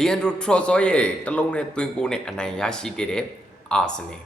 လီအန်ဒရိုထရော့ဆောရဲ့တလုံးနဲ့သွင်းကိုနဲ့အနိုင်ရရှိခဲ့တဲ့အာဆနယ်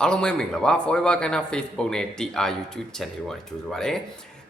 အားလုံးပဲမင်္ဂလာပါ Forever Ghana Facebook နဲ့ TR YouTube Channel တို့ကနေကြိုဆိုပါရစေ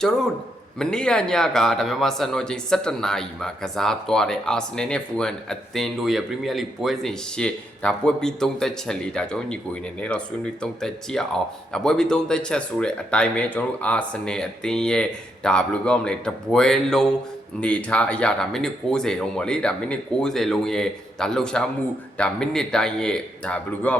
ကျွန်တော်တို့ မနေ့ကညကဒါမြန်မာစံတော်ချိန်17နာရီမှာကစားသွားတဲ့ Arsenal နဲ့ Fulham အသင်းတို့ရဲ့ Premier League ပွဲစဉ်ရှစ်ဒါပွဲပြီးသုံးသက်ချက်လေးဒါကျွန်တော်ညီကိုရင်းနဲ့တော့ဆွေးနွေးသုံးသက်ကြည့်အောင်ဒါပွဲပြီးသုံးသက်ချက်ဆိုတဲ့အတိုင်းပဲကျွန်တော်တို့ Arsenal အသင်းရဲ့ဒါဘယ်လိုပြောမလဲတပွဲလုံးနေထားအရာဒါမိနစ်60လုံးပေါ့လေဒါမိနစ်60လုံးရဲ့ဒါလှုပ်ရှားမှုဒါမိနစ်တိုင်းရဲ့ဒါဘယ်လိုပြောရ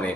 မလဲ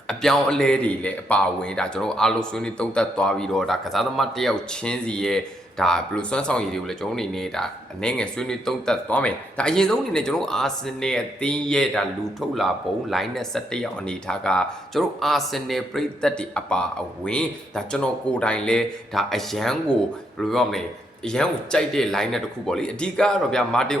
အပြောင်းအလဲတွေလည်းအပါဝင်ဒါကျွန်တော်အားလုံးဆွေးနွေးသုံးသပ်သွားပြီးတော့ဒါကစားသမားတစ်ယောက်ချင်းစီရဲ့ ဒါဘယ်လိုစွမ်းဆောင်ရည်တွေကိုလည်းကျွန်တော်အနေနဲ့ဒါအနေငယ်ဆွေးနွေးသုံးသပ်သွားမယ်ဒါအရင်ဆုံးအနေနဲ့ကျွန်တော်အာဆင်နယ်အသင်းရဲ့ဒါလူထုတ်လာပုံ line နဲ့17ရောက်အနေထားကကျွန်တော်အာဆင်နယ်ပရိသတ်တွေအပါအဝင်ဒါကျွန်တော်ကိုယ်တိုင်လဲဒါအရန်ကိုဘယ်လိုပြောမလဲ အရန်ကိုကြိုက်တဲ့ line နဲ့တစ်ခုပေါ့လေအဓိကကတော့ဗျာမာတင်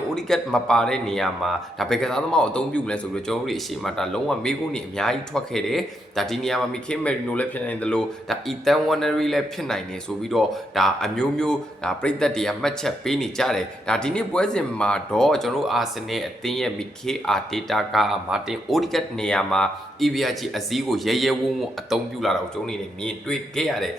အိုဒီကတ်မပါတဲ့နေရာမှာဒါဘယ်ကစားသမားကိုအသုံးပြုမလဲဆိုပြီးတော့ကျွန်တော်တို့အရှိမဒါလုံးဝမေးခွန်းနေအများကြီးထွက်ခဲ့တယ်ဒါဒီနေရာမှာမီခေမယ်ရီနိုလည်းဖြစ်နိုင်တယ်လို့ဒါအီတန်ဝန်နရီလည်းဖြစ်နိုင်တယ်ဆိုပြီးတော့ဒါအမျိုးမျိုးဒါပြိသက်တွေကမှတ်ချက်ပေးနေကြတယ်ဒါဒီနေ့ပွဲစဉ်မှာတော့ကျွန်တော်တို့အာဆင်နယ်အသင်းရဲ့မီခေအာဒေတာကမာတင်အိုဒီကတ်နေရာမှာ EVRG အစည်းကိုရဲရဲဝုန်းဝုန်းအသုံးပြုလာတော့ကျွန်တော်အနေနဲ့မြင်တွေ့ခဲ့ရတယ်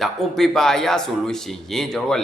ဒါ on paper အရဆိုလို့ရှိရင်ကျွန်တော်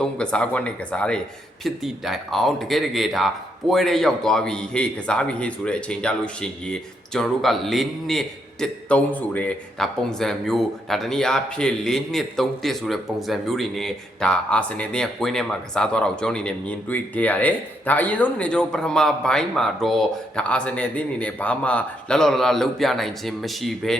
တို့က433ကစားကွက်နဲ့ကစားတဲ့ဖြစ်သည့်တိုင်အောင်တကယ်တကယ်ဒါပွဲတဲ့ရောက်သွားပြီဟေးကစားပြီဟေးဆိုတဲ့အချိန်ကြလို့ရှိရင်ကျွန်တော်တို့က၄နှစ် 13ဆိုတဲ့ဒါပုံစံမျိုးဒါတနည်းအားဖြင့်၄နှစ်31ဆိုတဲ့ပုံစံမျိုးတွေနဲ့ဒါအာဆင်နယ်တဲ့ကွင်းထဲမှာကစားသွားတာကိုကျွန်တော်အနေနဲ့မြင်တွေ့ခဲ့ရတယ်။ဒါအရင်ဆုံးအနေနဲ့ကျွန်တော်ပထမပိုင်းမှာတော့ဒါအာဆင်နယ်တဲ့အနေနဲ့ဘာမှလောလောလလလုံးပြနိုင်ခြင်းမရှိဘဲ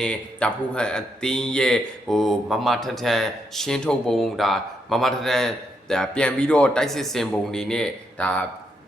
နဲ့ဒါဖူဟန်အသင်းရဲ့ဟိုမမထန်ထန်ရှင်းထုတ်ပုံဒါမမထန်ထန်ဒါပြန်ပြီးတော့တိုက်စစ်စင်ပုံနေနဲ့ဒါ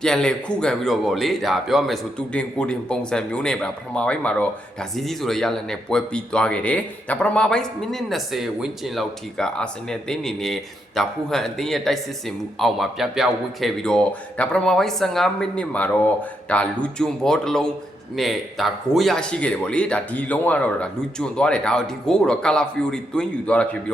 ပြန်လေခုခံပြီးတော့ဗောလေဒါပြောရမယ်ဆိုတူတင်ကိုတင်ပုံစံမျိုးနဲ့ပါပထမပိုင်းမှာတော့ဒါဇီးဇီးဆိုတဲ့ရလက်နဲ့ပွဲပြီးသွားခဲ့တယ်ဒါပထမပိုင်းမိနစ်20ဝန်းကျင်လောက်ထိကအာဆင်နယ်အသင်းနေနဲ့ဒါဖူဟန်အသင်းရဲ့တိုက်စစ်စင်မှုအောက်မှာပြပြဝစ်ခဲ့ပြီးတော့ဒါပထမပိုင်း15မိနစ်မှာတော့ဒါလူကျွံဘောတစ်လုံး နဲ့ဒါဂိုးရရှိခဲ့တယ်ဗောလေဒါဒီလုံးကတော့ဒါလူကျွံသွားတယ်ဒါဒီဂိုးကိုတော့ Color Fury သွင်းယူသွားတာဖြစ်ပြီး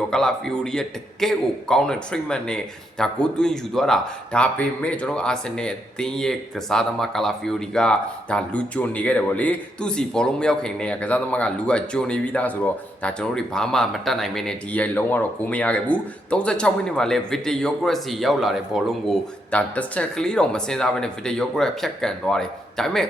တော့ Color Fury ရဲ့တကယ့်ကိုကောင်းတဲ့ treatment နဲ့ဒါဂိုးသွင်းယူသွားတာဒါပေမဲ့ကျွန်တော်အာဆင်နယ်အသင်းရဲ့ကစားသမား Color Fury ကဒါလူကျွံနေခဲ့တယ်ဗောလေသူ့စီဘောလုံးမရောက်ခင်နဲ့ကစားသမားကလူကကျွံနေပြီးသားဆိုတော့ဒါကျွန်တော်တို့ဘာမှမတတ်နိုင်မင်းနဲ့ဒီရဲ့လုံးကတော့ဂိုးမရခဲ့ဘူး36မိနစ်မှာလဲ Victor Yogres ရောက်လာတဲ့ဘောလုံးကိုဒါတစ်ချက်ကလေးတော့မစင်စားဘဲနဲ့ Victor Yogres ဖြတ်ကန်သွားတယ်ဒါပေမဲ့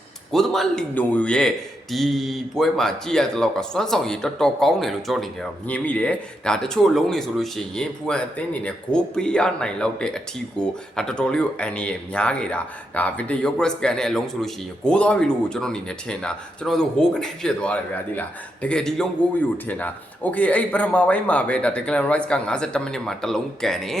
ကိုသမားလီနိုရဲ့ဒီပွဲမှာကြည့်ရတဲ့လောက်ကစွမ်းဆောင်ရည်တော်တော်ကောင်းတယ်လို့ကြောက်နေတယ်တော့မြင်မိတယ်ဒါတချို့လုံးနေဆိုလို့ရှိရင်ဖူဟန်အသင်းနေနဲ့ဂိုးပေးရနိုင်လောက်တဲ့အထီကိုဒါတော်တော်လေးကိုအန်နေရများနေတာဒါဗီတီယိုဂရက်စကန်နဲ့အလုံးဆိုလို့ရှိရင်ဂိုးသွားပြီလို့ကျွန်တော်အနေနဲ့ထင်တာကျွန်တော်ဆိုဟိုးကနေဖြစ်သွားတယ်ဗျာဒီလားတကယ်ဒီလုံးဂိုးပြီကိုထင်တာโอเคအဲ့ပထမပိုင်းမှာပဲဒါဒက်ကလန်ရိုက်စ်က52မိနစ်မှာတစ်လုံးကန်တယ်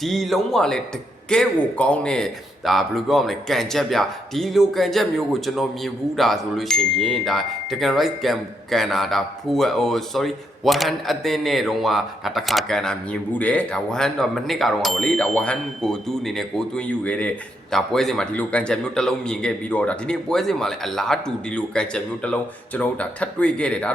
ဒီလုံးကလည်းတ ကဲကိုကောင်းတဲ့ဒါဘယ်လိုပြောရမလဲကန်ချက်ပြဒီလိုကန်ချက်မျိုးကိုကျွန်တော်မြင်ဘူးတာဆိုလို့ရှိရင်ဒါ Tekken Right ကန်ကန်တာဒါဖူဟို sorry ဝဟန်အသင်းနဲ့တော့ဒါတစ်ခါကန်တာမြင်ဘူးတယ်ဒါဝဟန်တော့မနစ်ကတော့ဗောလေဒါဝဟန်ကိုသူ့အနေနဲ့ကိုသွင်းယူခဲ့တဲ့ဒါပွဲစဉ်မှာဒီလိုကန်ချက်မျိုးတစ်လုံးမြင်ခဲ့ပြီးတော့ဒါဒီနေ့ပွဲစဉ်မှာလည်းအလားတူဒီလိုကန်ချက်မျိုးတစ်လုံးကျွန်တော်တို့ဒါထပ်တွေ့ခဲ့တယ်ဒါ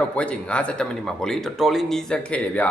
တော့ပွဲချိန်52မိနစ်မှာဗောလေတော်တော်လေးနီးစပ်ခဲ့တယ်ဗျ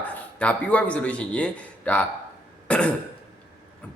ဒါပြီးသွားပြီဆိုလို့ရှိရင်ဒါ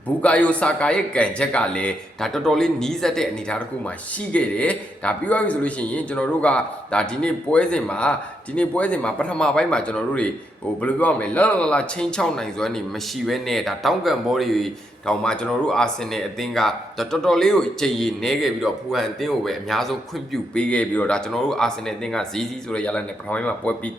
ဘူကာယိုဆာကာရဲ့ကန်ချက်ကလည်းဒါတော်တော်လေးနီးစပ်တဲ့အနေအထားတစ်ခုမှရှိခဲ့တယ်ဒါပြီးသွားပြီဆိုလို့ရှိရင်ကျွန်တော်တို့ကဒါဒီနေ့ပွဲစဉ်မှာဒီနေ့ပွဲစဉ်မှာပထမပိုင်းမှာကျွန်တော်တို့တွေဟိုဘယ်လိုပြောရမလဲလာလာလာချင်းချောက်နိုင်စွမ်းနေမရှိဘဲနဲ့ဒါတောင်းကန်ဘောတွေတောင်မှကျွန်တော်တို့အာဆင်နယ်အသင်းကတော်တော်လေးကိုအချိန်ကြီးနေခဲ့ပြီးတော့ဖူဟန်အသင်းကိုပဲအများဆုံးခွင့်ပြုပေးခဲ့ပြီးတော့ဒါကျွန်တော်တို့အာဆင်နယ်အသင်းကဇီးဇီးဆိုတဲ့ရလနဲ့ပထမပိုင်းမှာပွဲပြီး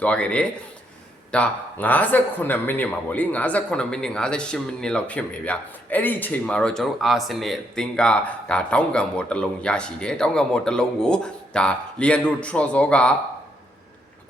သွားခဲ့တယ် ဒါ58မိနစ်မှာပေါ့လေ58မိနစ်58မိနစ်လောက်ဖြစ်မယ်ဗျအဲ့ဒီအချိန်မှာတော့ကျွန်တော်တို့အာဆင်နယ်အသင်းကဒါတောင်းကန်ဘောတစ်လုံးရရှိတယ်တောင်းကန်ဘောတစ်လုံးကိုဒါလီယန်ဒိုထရော့ဇောက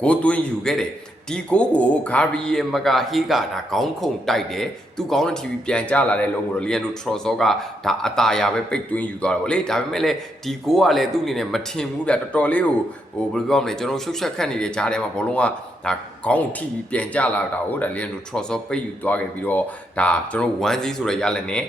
ဂိုးသွင်းယူခဲ့တယ် ဒီကိုကိုဂါရီယယ်မကာဟေးကဒါခေါင်းခုန်တိုက်တယ်သူခေါင်းနဲ့ TV ပြန်ကြလာတဲ့လုံးကိုတော့လီယန်ဒိုထရော့ဇောကဒါအตาရပဲပိတ်သွင်းယူသွားတယ်ဗောလေဒါပေမဲ့လည်းဒီကိုကလည်းသူ့အနေနဲ့မထင်ဘူးဗျတော်တော်လေးကိုဟိုဘယ်လိုပြောမလဲကျွန်တော်ရှုပ်ရှက်ခတ်နေတဲ့ကြားထဲမှာဘောလုံးကဒါခေါင်းကိုထိပြီးပြန်ကြလာတာဟုတ်ဒါလီယန်ဒိုထရော့ဇောပိတ်ယူသွားခဲ့ပြီးတော့ဒါကျွန်တော်1-0ဆိုတဲ့ရလက်နဲ့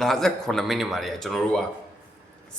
58မိနစ်မှာတည်းကကျွန်တော်တို့က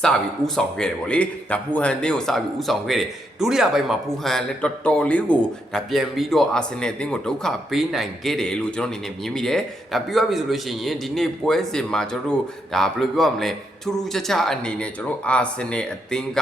စပြီးဥဆောင်ခဲ့တယ်ဗောလေဒါဖူဟန်တင်းကိုစပြီးဥဆောင်ခဲ့တယ်ဒဒုတိယပိုင်းမှာဖူဟန်လည်းတော်တော်လေးကိုဒါပြန်ပြီးတော့အာဆင်နယ်အသင်းကိုဒုက္ခပေးနိုင်ခဲ့တယ်လို့ကျွန်တော်အနေနဲ့မြင်မိတယ်ဒါပြီးသွားပြီဆိုလို့ရှိရင်ဒီနေ့ပွဲစဉ်မှာကျွန်တော်တို့ဒါဘယ်လိုပြောရမလဲ ထူးထူးခြားခြားအနေနဲ့ကျွန်တော်အာဆင်နယ်အသင်းက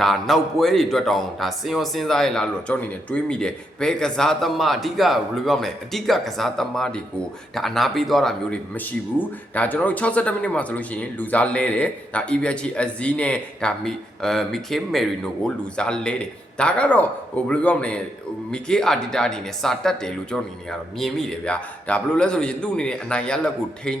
ဒါနောက်ပွဲတွေအတွက်တောင်ဒါစင်ရောစဉ်းစားရလားလို့ကျွန်တော်အနေနဲ့တွေးမိတယ်ဘယ်ကစားသမားအဓိကဘယ်လိုပြောမလဲအဓိကကစားသမားတွေကိုဒါအနာပေးသွားတာမျိုးတွေမရှိဘူးဒါကျွန်တော်တို့62မိနစ်မှာဆိုလို့ရှိရင်လူစားလဲတယ်ဒါ EVH အဇီးနဲ့ဒါမီအဲမီကေမယ်ရီနိုကိုလူစားလဲတယ် ဒါကတော့ဟိုဘယ်လိုပြောမလဲဟိုမီကေအာတီတာအနေနဲ့စာတက်တယ်လို့ကျွန်တော်အနေနဲ့ကတော့မြင်မိတယ်ဗျာဒါဘယ်လိုလဲဆိုလို့ရှိရင်သူ့အနေနဲ့အနိုင်ရလက်ကိုထိန်း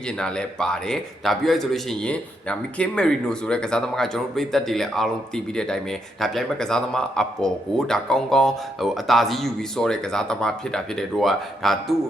ကျင်တာလဲပါတယ်ဒါပြောရဆိုလို့ရှိရင်ဒါမီကေမယ်ရီနိုဆိုတဲ့ကစားသမားကကျွန်တော်တို့ပြည်သက်တွေလည်းအားလုံးသိပြီးတဲ့အတိုင်းပဲဒါပြိုင်ဘက်ကစားသမားအပေါ်ကိုဒါကောင်းကောင်းဟိုအသာစီးယူပြီးစောတဲ့ကစားသမားဖြစ်တာဖြစ်တဲ့တို့ကဒါသူ့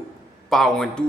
ပါဝင်သူ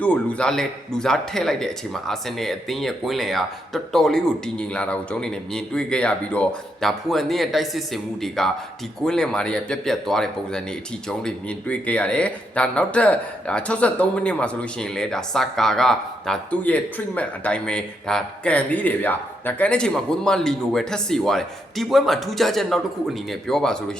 တို့လူစားလဲလူစားထည့်လိုက်တဲ့အချိန်မှာအာဆင်နယ်အသင်းရဲ့ကွင်းလယ်ကတော်တော်လေးကိုတည်ငြိမ်လာတာကိုကျွန်တော်အနေနဲ့မြင်တွေ့ခဲ့ရပြီးတော့ဒါဖူအန်သင်းရဲ့တိုက်စစ်စင်မှုတွေကဒီကွင်းလယ်မှာတွေကပြက်ပြက်သွားတဲ့ပုံစံတွေအထိကျွန်တော်တွေမြင်တွေ့ခဲ့ရတယ်ဒါနောက်ထပ်ဒါ63မိနစ်မှာဆိုလို့ရှိရင်လဲဒါစာကာကဒါသူ့ရဲ့ treatment အတိုင်းပဲဒါကန်သေးတယ်ဗျ ဒါကန်တဲ့ချိန်မှာဂိုးသမားလီနိုပဲထက်စီသွားတယ်ဒီပွဲမှာထူးခြားချက်နောက်တစ်ခုအနေနဲ့ပြောပါဆိုလို့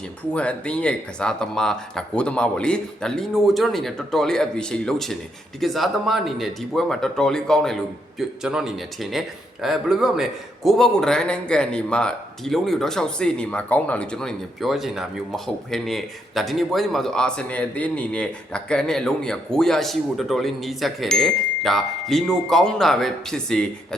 ရှိရင်ဖူဟန်အသင်းရဲ့ကစားသမားဒါဂိုးသမားပေါ့လေဒါလီနိုကိုကျွန်တော်အနေနဲ့တော်တော်လေး appreciate လုပ်ချင်တယ်ဒီကစားသမားအနေနဲ့ဒီပွဲမှာတော်တော်လေးကောင်းတယ်လို့ ကျွန်တော်အနေနဲ့ထင်တယ်အဲဘယ်လိုပြောမလဲဂိုးဘောက်ကိုဒရိုင်းနိုင်ကန်နေမှဒီလုံးတွေကိုတော့ရှောက်စေ့နေမှကောင်းတာလို့ကျွန်တော်အနေနဲ့ပြောချင်တာမျိုးမဟုတ်ဘဲနဲ့ဒါဒီနေ့ပွဲချိန်မှာဆိုအာဆင်နယ်အသင်းအနေနဲ့ဒါကန်တဲ့အလုံးတွေကဂိုးရရှိဖို့တော်တော်လေးနီးစပ်ခဲ့တယ်ဒါလီနိုကောင်းတာပဲဖြစ်စေဒါ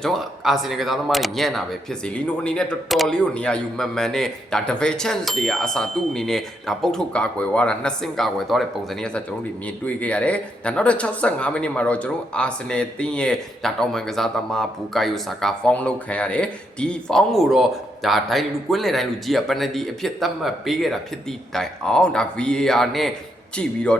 ကြောင့်အာဆင်နယ်ကစားသမားတွေညံ့တာပဲဖြစ်စေလီနိုအနေနဲ့တော်တော်လေးကိုနေရာယူမှန်မှန်နဲ့ဒါ develop chance တွေကအစာသူ့အနေနဲ့ဒါပုတ်ထုတ်ကာကွယ်သွားတာနှစ်ဆင့်ကာကွယ်သွားတဲ့ပုံစံတွေအဆက်ကျွန်တော်တို့မြင်တွေ့ခဲ့ရတယ်ဒါနောက်တဲ့65မိနစ်မှာတော့ကျွန်တော်အာဆင်နယ်တင်းရဲ့ဒါတောင်ပန်ကစားသမားဘူကာယိုဆာကာဖောင်းလုပ်ခံရတယ်ဒီဖောင်းကိုတော့ဒါဒိုင်လူကွင်းလေတိုင်းလူကြီးကပနတီအဖြစ်သတ်မှတ်ပေးခဲ့တာဖြစ်သည့်တိုင်အောင်ဒါ VAR နဲ့ကြည့်ပြီးတော့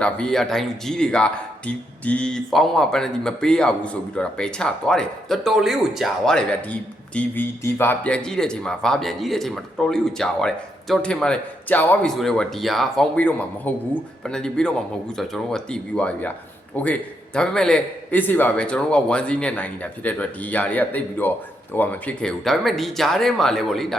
ဒါ VAR ဒိုင်လူကြီးတွေကဒီဒီဖောင်းကပနတီမပေးရဘူးဆိုပြီးတော့ဒါပယ်ချသွားတယ်တော်တော်လေးကိုကြာသွားတယ်ဗျဒီ DV ဒီဗာပြန်ကြည့်တဲ့အချိန်မှာဗာပြန်ကြည့်တဲ့အချိန်မှာတော်တော်လေးကိုကြာသွားတယ်ကျွန်တော်ထင်ပါတယ်ကြာသွားပြီဆိုတော့ဒီဟာဖောင်းပေးတော့မှမဟုတ်ဘူးပနတီပေးတော့မှမဟုတ်ဘူးဆိုတော့ကျွန်တော်တို့ကတိပြီးသွားပြီဗျโอเค ဒါပေမဲ့လည်းအေးစိပါပဲကျွန်တော်တို့က1 0နဲ့နိုင်နေတာဖြစ်တဲ့အတွက်ဒီຢာတွေကတိတ်ပြီးတော့ဟိုကမဖြစ်ခဲ့ဘူးဒါပေမဲ့ဒီကြားထဲမှာလည်းဗောလေဒါ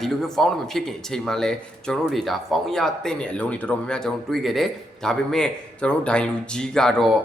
ဒီလိုမျိုး found မဖြစ်ခင်အချိန်မှာလည်းကျွန်တော်တို့တွေဒါ found ရတဲ့အလုံးတွေတော်တော်များများကျွန်တော်တွေးခဲ့တယ်ဒါပေမဲ့ကျွန်တော်တို့ဒိုင်လူကြီးကတော့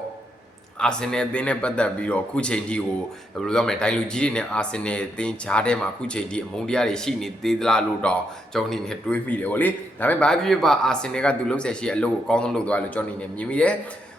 အာဆင်နယ်အသင်းနဲ့ပတ်သက်ပြီးတော့ခုချိန်ထိကိုဘယ်လိုပြောမလဲဒိုင်လူကြီးတွေနဲ့အာဆင်နယ်အသင်းကြားထဲမှာခုချိန်ထိအမုန်းတရားတွေရှိနေသေးသလားလို့တော့ကျွန်တော်အနေနဲ့တွေးမိတယ်ဗောလေဒါပေမဲ့ဘာဖြစ်ဖြစ်ပါအာဆင်နယ်ကသူလုံးဆက်ရှိအလုပ်ကိုအကောင်းဆုံးလုပ်သွားလို့ကျွန်တော်အနေနဲ့မြင်မိတယ်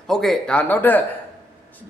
ဟုတ်ကဲ့ဒါနောက်ထပ်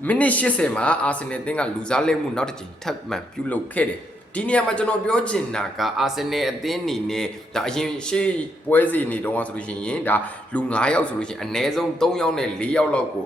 မိနစ်80မှာအာဆင်နယ်အသင်းကလူစားလဲမှုနောက်တစ်ချိန်ထပ်မံပြုလုပ်ခဲ့တယ်ဒီနေရာမှာကျွန်တော်ပြောချင်တာကအာဆင်နယ်အသင်းအနေနဲ့ဒါအရင်ရှေ့ပွဲစီနေတော့ဆိုလို့ရှိရင်ဒါလူ9ယောက်ဆိုလို့ရှိရင်အနည်းဆုံး3ယောက်နဲ့4ယောက်လောက်ကို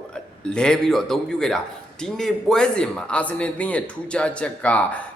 လဲပြီးတော့အသုံးပြုခဲ့တာဒီနေ့ပွဲစဉ်မှာအာဆင်နယ်အသင်းရဲ့ထူးခြားချက်က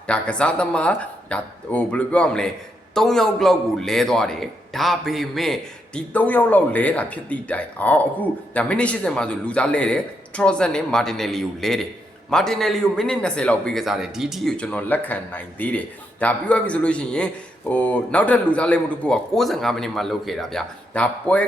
ဒါကစားသမားဒါဟိုဘယ်လိုပြောရမလဲ3ယောက်လောက်ကိုလဲသွားတယ်ဒါပေမဲ့ဒီ3ယောက်လောက်လဲတာဖြစ်သည့်တိုင်အောင်အခုဒါမိနစ်80မှာဆိုလူစားလဲတယ် Trozan နဲ့ Martinelli ကိုလဲတယ်မာတင်နယ်လီကိုမိနစ်20လောက်ပေးကစားတယ်ဒီထီကိုကျွန်တော်လက်ခံနိုင်သေးတယ်ဒါပြီးသွားပြီဆိုလို့ရှိရင်ဟိုနောက်ထပ်လူစားလဲမှုတစ်ခုက65မိနစ်မှလုပ်ခဲ့တာဗျဒါပွဲ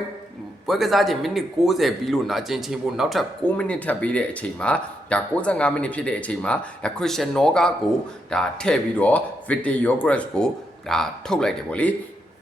ပွဲကစားချိန်မိနစ်60ပြီးလို့နာကျင်ချိန်ဖို့နောက်ထပ်6မိနစ်ထပ်ပေးတဲ့အချိန်မှာဒါ65မိနစ်ဖြစ်တဲ့အချိန်မှာဒါခရစ်စတန်နောဂါကိုဒါထည့်ပြီးတော့ဗစ်တီယိုဂရက်စ်ကိုဒါထုတ်လိုက်တယ်ဗောလေ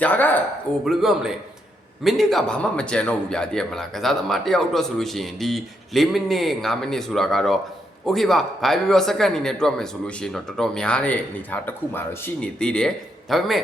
ဒါကဟိုဘယ်လိုပြောမလဲ မိနစ်ကဘာမှမကြံတော့ဘူးဗျာတည်ရမလားကစားသမားတယောက်အတွက်ဆိုလို့ရှိရင်ဒီ4မိနစ်5မိနစ်ဆိုတာကတော့โอเคပါဘာပြောပြောစက္ကန့်အနေနဲ့တွက်မယ်ဆိုလို့ရှိရင်တော့တော်တော်များတဲ့အနေထားတစ်ခုမှတော့ရှိနေသေးတယ်ဒါပေမဲ့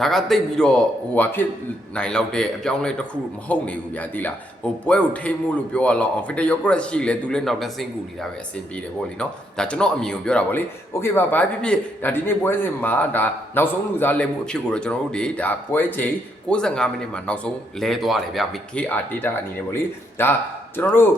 ဒါကတိတ်ပြီးတော့ဟိုဟာဖြစ်နိုင်လောက်တဲ့အပြောင်းလဲတစ်ခုမဟုတ်နေဘူးဗျာတိလားဟိုပွဲကိုထိမ့်မှုလို့ပြောရလောက်အောင်ဖီတာယောဂရက်ရှိလဲသူလည်းနောက်တန်းစင်ကူနေတာပဲအဆင်ပြေတယ်ဗောလीเนาะဒါကျွန်တော်အမြင်ကိုပြောတာဗောလေโอเคပါဘာဖြစ်ဖြစ်ဒါဒီနေ့ပွဲစဉ်မှာဒါနောက်ဆုံးလူစားလဲမှုအဖြစ်ကိုတော့ကျွန်တော်တို့တွေဒါပွဲချိန်65မိနစ်မှာနောက်ဆုံးလဲသွားတယ်ဗျာ KR data အနေနဲ့ဗောလေဒါကျွန်တော်တို့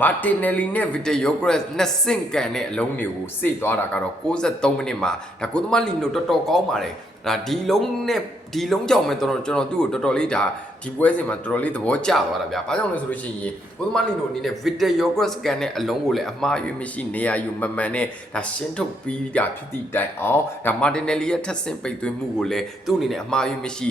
မာတင်နယ်လီနဲ့ဗီတာယိုဂရက်နှစ်ဆင့်ကန်တဲ့အလုံးတွေကိုစိတ်သွားတာကတော့63မိနစ်မှာဒါကိုသမလီနိုတော်တော်ကောင်းပါတယ် ဒါဒီလုံးနဲ့ဒီလုံးကြောင့်ပဲတော်တော်ကျွန်တော်သူ့ကိုတော်တော်လေးဒါဒီပွဲစဉ်မှာတော်တော်လေးသဘောကျသွားတာဗျာ။ဘာကြောင့်လဲဆိုလို့ရှိရင်ကိုသမလီနိုအနေနဲ့ဗီတာယိုဂရက်ကန်တဲ့အလုံးကိုလည်းအမှားယွင်းမရှိနေရာယူမမှန်နဲ့ဒါရှင်းထုတ်ပြီးတာဖြစ်သည့်တိုင်အောင်ဒါမာတင်နယ်လီရဲ့ထက်ဆင့်ပိတ်သွင်းမှုကိုလည်းသူ့အနေနဲ့အမှားယွင်းမရှိ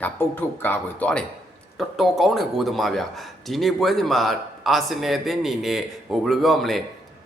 ဒါပုတ်ထုတ်ကာကွယ်သွားတယ်။တော်တော်ကောင်းတဲ့ကိုသမားဗျာဒီနေ့ပွဲစဉ်မှာအာဆင်နယ်အသင်းအနေနဲ့ဟိုဘယ်လိုပြောရမလဲ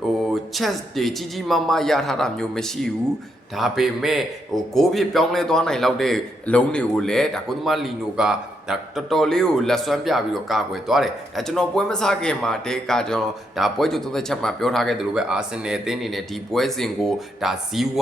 ဟို chess တွေကြီးကြီးမားမားရထားတာမျိုးမရှိဘူး ဒါပေမဲ့ဟိုဂိုးဖြစ်ပြောင်းလဲသွားနိုင်လောက်တဲ့အလုံးတွေကိုလည်းဒါကိုသမားလီနိုက ဒါတော်တော်လေးကိုလက်စွမ်းပြပြီးတော့ကာကွယ်သွားတယ်ဒါကျွန်တော်ပွဲမစားခင်မှာတေကကျွန်တော်ဒါပွဲကြိုသုံးသက်ချက်မှာပြောထားခဲ့သလိုပဲအာဆင်နယ်အသင်းအနေနဲ့ဒီပွဲစဉ်ကိုဒါ Z1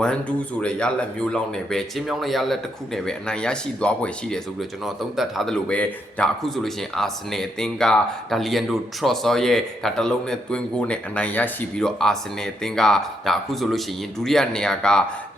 1-2ဆိုတဲ့ရလက်မျိုးလောက်နဲ့ပဲချင်းမြောင်းတဲ့ရလက်တစ်ခုနဲ့ပဲအနိုင်ရရှိသွားဖွယ်ရှိတယ်ဆိုပြီးတော့ကျွန်တော်သုံးသပ်ထားသလိုပဲဒါအခုဆိုလို့ရှိရင်အာဆင်နယ်အသင်းကဒါလီယန်ဒိုထရော့ဆော့ရဲ့ဒါတစ်လုံးနဲ့သွင်းကိုနဲ့အနိုင်ရရှိပြီးတော့အာဆင်နယ်အသင်းကဒါအခုဆိုလို့ရှိရင်ဒုတိယနေရာက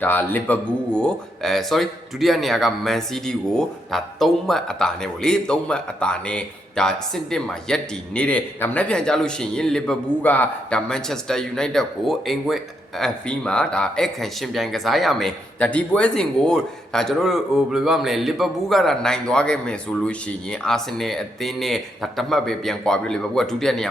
ဒါလီဗာပူးကိုအဲ sorry ဒုတိယနေရာကမန်စီးတီးကိုဒါ3မှတ်အသာနဲ့ပေါ့လေ3မှတ်အသာနဲ့ဒါစင်တစ်မှာရက်တီနေတဲ့ဒါမနေ့ပြန်ကြလို့ရှိရင်လီဗာပူးကဒါမန်ချက်စတာယူနိုက်တက်ကိုအင်ကွင်းအဖီမှာဒါအခန့်ရှင်ပြိုင်ကစားရမယ်ဒါဒီပွဲစဉ်ကိုဒါကျွန်တော်တို့ဟိုဘယ်လိုပြောမလဲလီဗာပူးကဒါနိုင်သွားခဲ့မယ်ဆိုလို့ရှိရင်အာဆင်နယ်အသင်းနဲ့ဒါတမှတ်ပဲပြန်ကွာပြီးလီဗာပူးကဒုတိယနေရာ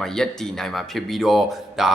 မှာရက်တီနိုင်မှာဖြစ်ပြီးတော့ဒါ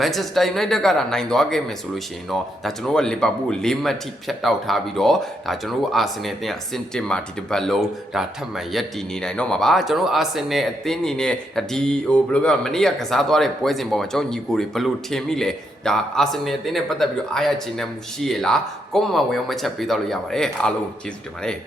Manchester United ကဒါနိုင်သွားခဲ့မယ်ဆိုလို့ရှိရင်တော့ဒါကျွန်တော်တို့ကလီဗာပူးကို၄မှတ်ထိဖြတ်တောက်ထားပြီးတော့ဒါကျွန်တော်တို့အာဆင်နယ်အသင်းကအဆင့်1မှာဒီတစ်ပတ်လုံးဒါထပ်မံရက်တည်နေနိုင်တော့မှာပါကျွန်တော်တို့အာဆင်နယ်အသင်းအနေနဲ့ဒီဟိုဘယ်လိုပြောမလဲမနေ့ကကစားသွားတဲ့ပွဲစဉ်ပေါ်မှာကျွန်တော်ညီကိုတွေဘယ်လိုထင်မိလဲဒါအာဆင်နယ်အသင်းနဲ့ပတ်သက်ပြီးတော့အားရကျေနပ်မှုရှိရလားကောမမှာဝင်အောင်မချက်ပေးတော့လို့ရပါတယ်အားလုံးကျေးဇူးတင်ပါတယ်